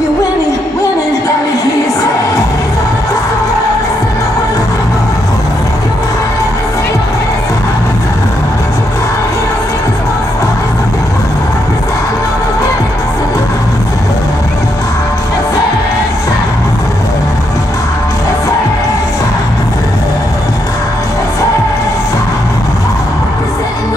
you any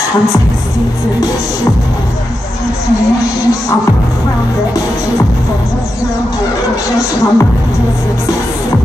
I'm tasting delicious I walk around the edges For what's real, just My mind is obsessive.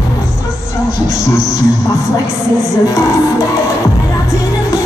My flex is a And I didn't